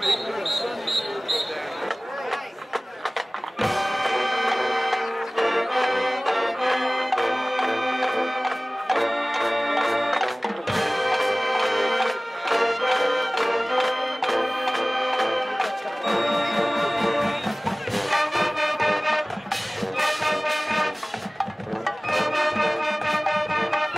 from me.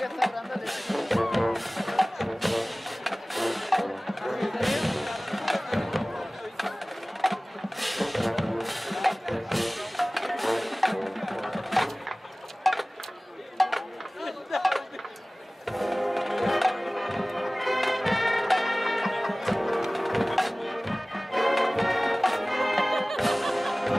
ya está